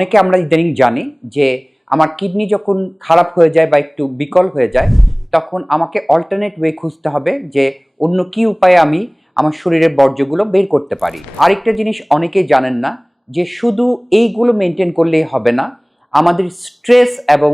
অনেকে আমরা ইদানিং জানি যে আমার কিডনি যখন খারাপ হয়ে যায় বা একটু বিকল হয়ে যায়, তখন আমাকে অল্টারনেট ওয়ে খুঁজতে হবে যে অন্য কি উপায়ে আমি আমার শরীরের বর্জ্যগুলো বের করতে পারি। আরেকটা জিনিস অনেকেই জানেন না যে শুধু এইগুলো মেনটেন করলেই হবে না, আমাদের স্ট্রেস এবং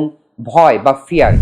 ভয় বা ফিয়ার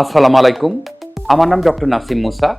আসসালামু আলাইকুম। আমার নাম ডক্টর নাসিম মুসা।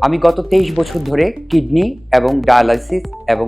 আমি গত তেইশ বছর ধরে কিডনি এবং ডায়ালাইসিস এবং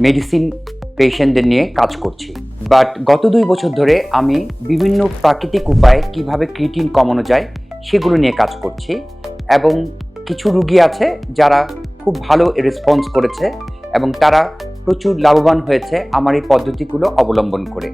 মেডিসিন পেশেন্টদের নিয়ে কাজ করছি। বাট গত দুই বছর ধরে আমি বিভিন্ন প্রাকৃতিক উপায়ে কীভাবে ক্রিটিন কমানো যায় সেগুলো নিয়ে কাজ করছি এবং কিছু রুগী আছে যারা খুব ভালো রেসপন্স করেছে এবং তারা প্রচুর লাভবান হয়েছে আমার এই পদ্ধতিগুলো অবলম্বন করে।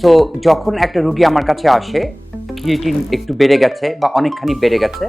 সো যখন একটা রুগী আমার কাছে আসে ক্রিয়েটিন একটু বেড়ে গেছে বা অনেকখানি বেড়ে গেছে,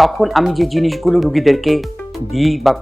তখন আমি যে জিনিসগুলো রুগীদেরকে দিই বা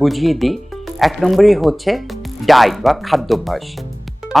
বুঝিয়ে দিই, এক নম্বরেই হচ্ছে ডায়েট বা খাদ্যাভ্যাস।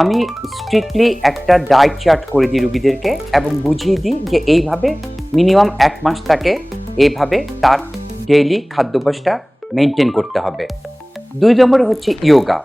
আমি স্ট্রিক্টলি একটা ডায়েট চার্ট করে দিই রুগীদেরকে এবং বুঝিয়ে দিই যে এইভাবে মিনিমাম এক মাস তাকে এইভাবে তার ডেইলি খাদ্যাভ্যাসটা মেনটেন করতে হবে। দুই নম্বরে হচ্ছে ইয়োগা।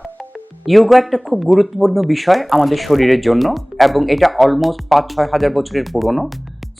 ইয়োগা একটা খুব গুরুত্বপূর্ণ বিষয় আমাদের শরীরের জন্য এবং এটা অলমোস্ট পাঁচ ছয় হাজার বছরের পুরনো।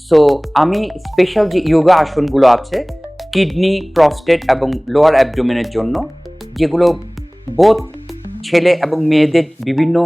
সো আমি স্পেশাল যে ইয়োগা আসনগুলো আছে কিডনি প্রস্টেট এবং লোয়ার অ্যাবডোমেনের জন্য, যেগুলো বোধ ছেলে এবং মেয়েদের বিভিন্ন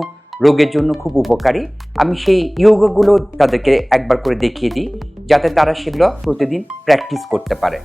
রোগের জন্য খুব উপকারী, আমি সেই ইয়োগাগুলো তাদেরকে একবার করে দেখিয়ে দিই, যাতে তারা সেগুলো প্রতিদিন প্র্যাকটিস করতে পারে।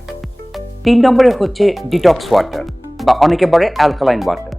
তিন নম্বরে হচ্ছে ডিটক্স ওয়াটার বা অনেকে বলে অ্যালকালাইন ওয়াটার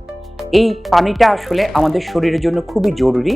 এই পানিটা আসলে আমাদের শরীরের জন্য খুবই জরুরি,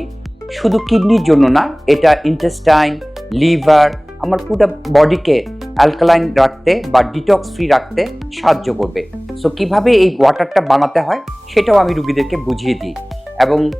শুধু কিডনির জন্য না, এটা ইন্টেস্টাইন লিভার আমার পুরো বডিকে অ্যালকালাইন রাখতে বা ডিটক্স ফ্রি রাখতে সাহায্য করবে। সো কীভাবে এই ওয়াটারটা বানাতে হয় সেটাও আমি রুগীদেরকে বুঝিয়ে দিই। এবং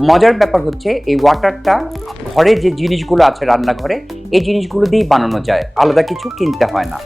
মজার ব্যাপার হচ্ছে, এই ওয়াটারটা ঘরে যে জিনিসগুলো আছে রান্নাঘরে, এই জিনিসগুলো দিয়েই বানানো যায়। আলাদা কিছু কিনতে হয় না।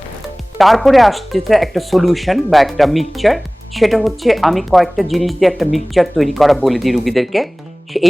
তারপরে আসতেছে একটা সলিউশন বা একটা মিক্সচার সেটা হচ্ছে, আমি কয়েকটা জিনিস দিয়ে একটা মিক্সচার তৈরি করা বলে দিই রুগীদেরকে।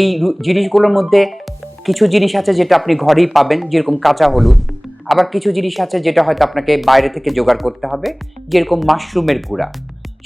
এই জিনিসগুলোর মধ্যে কিছু জিনিস আছে যেটা আপনি ঘরেই পাবেন, যেরকম কাঁচা হলুদ। আবার কিছু জিনিস আছে যেটা হয়তো আপনাকে বাইরে থেকে জোগাড় করতে হবে, যেরকম মাশরুমের গুঁড়া।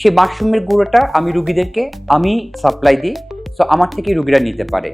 সেই মাশরুমের গুঁড়োটা আমি রুগীদেরকে, আমি সাপ্লাই দিই সো আমার থেকে রুগীরা নিতে পারে।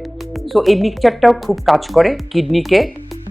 সো এই মিক্সচারটাও খুব কাজ করে কিডনিকে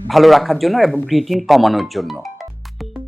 ভালো রাখার জন্য এবং ক্রিটিন কমানোর জন্য।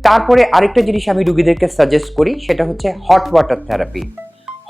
তারপরে আরেকটা জিনিস আমি রুগীদেরকে সাজেস্ট করি, সেটা হচ্ছে hot water therapy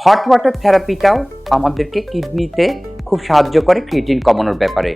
hot water থেরাপিটাও আমাদেরকে কিডনিতে খুব সাহায্য করে ক্রিয়েটিন কমানোর ব্যাপারে।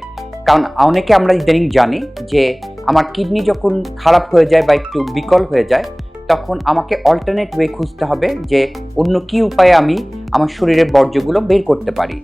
কারণ অনেকে আমরা ইদানিং জানি যে আমার কিডনি যখন খারাপ হয়ে যায় বা একটু বিকল হয়ে যায়, তখন আমাকে অল্টারনেট ওয়ে খুঁজতে হবে যে অন্য কি উপায়ে আমি আমার শরীরের বর্জ্যগুলো বের করতে পারি।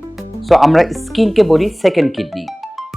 সো আমরা স্কিনকে বলি সেকেন্ড কিডনি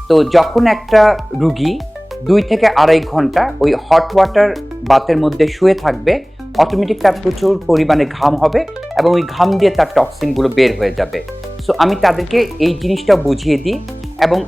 তো যখন একটা রুগী দুই থেকে আড়াই ঘণ্টা ওই হট ওয়াটার বাতের মধ্যে শুয়ে থাকবে অটোমেটিক তার প্রচুর পরিমাণে ঘাম হবে এবং ওই ঘাম দিয়ে তার টক্সিনগুলো বের হয়ে যাবে। সো আমি তাদেরকে এই জিনিসটা বুঝিয়ে দিই এবং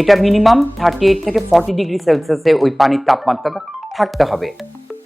এটা মিনিমাম থার্টি এইট থেকে ফর্টি ডিগ্রি সেলসিয়াসে ওই পানির তাপমাত্রাটা থাকতে হবে।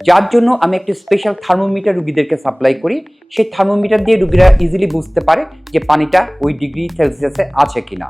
যার জন্য আমি একটা স্পেশাল থার্মোমিটার রুগীদেরকে সাপ্লাই করি। সেই থার্মোমিটার দিয়ে রুগীরা ইজিলি বুঝতে পারে যে পানিটা ওই ডিগ্রি সেলসিয়াসে আছে কিনা।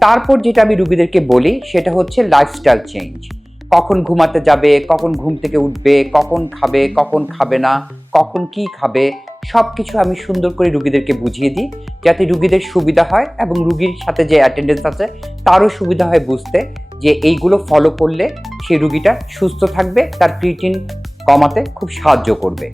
তারপর যেটা আমি রুগীদেরকে বলি, সেটা হচ্ছে লাইফস্টাইল চেঞ্জ কখন ঘুমাতে যাবে, কখন ঘুম থেকে উঠবে, কখন খাবে কখন খাবে না, কখন কি খাবে সব কিছু আমি সুন্দর করে রুগীদেরকে বুঝিয়ে দিই, যাতে রুগীদের সুবিধা হয় এবং রুগীর সাথে যে অ্যাটেন্ডেন্স আছে, তারও সুবিধা হয় বুঝতে যে এইগুলো ফলো করলে সেই রুগীটা সুস্থ থাকবে, তার ক্রিটিন কমাতে খুব সাহায্য করবে।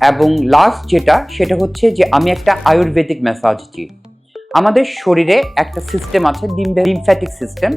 এবং লাস্ট যেটা, সেটা হচ্ছে যে আমি একটা আয়ুর্বেদিক ম্যাসাজ দিই। আমাদের শরীরে একটা সিস্টেম আছে লিমফ্যাটিক সিস্টেম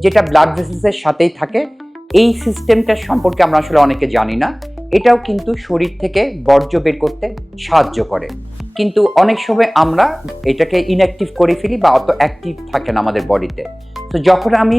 যেটা ব্লাড ভেসেলসের সাথেই থাকে। এই সিস্টেমটা সম্পর্কে আমরা আসলে অনেকে জানি না। এটাও কিন্তু শরীর থেকে বর্জ্য বের করতে সাহায্য করে। কিন্তু অনেক সময় আমরা এটাকে ইনঅ্যাক্টিভ করে ফেলি বা অত অ্যাক্টিভ থাকে না আমাদের বডিতে। তো যখন আমি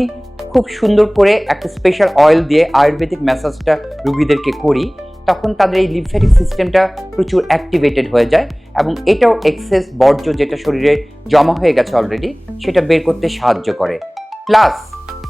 খুব সুন্দর করে একটা স্পেশাল অয়েল দিয়ে আয়ুর্বেদিক ম্যাসাজটা রুগীদেরকে করি, তখন তাদের এই লিমফ্যাটিক সিস্টেমটা প্রচুর অ্যাক্টিভেটেড হয়ে যায় এবং এটাও এক্সেস বর্জ্য যেটা শরীরে জমা হয়ে গেছে অলরেডি সেটা বের করতে সাহায্য করে। প্লাস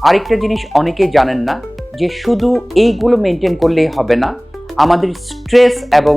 আরেকটা জিনিস অনেকেই জানেন না যে শুধু এইগুলো মেনটেন করলেই হবে না আমাদের স্ট্রেস এবং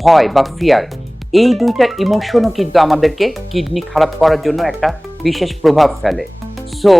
ভয় বা ফিয়ার, এই দুইটা ইমোশনও কিন্তু আমাদেরকে কিডনি খারাপ করার জন্য একটা বিশেষ প্রভাব ফেলে। সো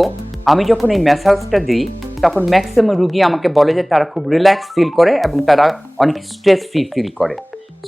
আমি যখন এই ম্যাসাজটা দিই, তখন ম্যাক্সিমাম রুগী আমাকে বলে যে তারা খুব রিল্যাক্স ফিল করে এবং তারা অনেক স্ট্রেস ফ্রি ফিল করে।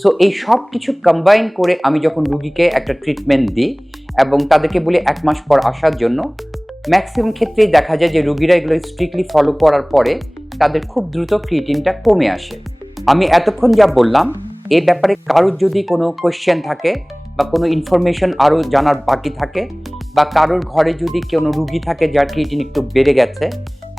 সো এই সব কিছু কম্বাইন করে আমি যখন রুগীকে একটা ট্রিটমেন্ট দিই এবং তাদেরকে বলি এক মাস পর আসার জন্য ম্যাক্সিমাম ক্ষেত্রেই দেখা যায় যে রুগীরা এগুলো স্ট্রিক্টলি ফলো করার পরে তাদের খুব দ্রুত ক্রিয়েটিনটা কমে আসে। আমি এতক্ষণ যা বললাম, এ ব্যাপারে কারোর যদি কোনো কোয়েশ্চেন থাকে বা কোনো ইনফরমেশন আরও জানার বাকি থাকে বা কারোর ঘরে যদি কোনো রুগী থাকে যার ক্রিয়েটিন একটু বেড়ে গেছে,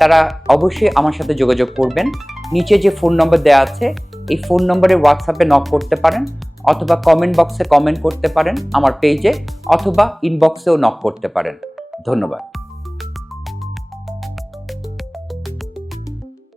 তারা অবশ্যই আমার সাথে যোগাযোগ করবেন। নিচে যে ফোন নম্বর দেওয়া আছে, এই ফোন নম্বরে হোয়াটসঅ্যাপে নক করতে পারেন অথবা কমেন্ট বক্সে কমেন্ট করতে পারেন আমার পেজে অথবা ইনবক্সেও নক করতে পারেন। ধন্যবাদ।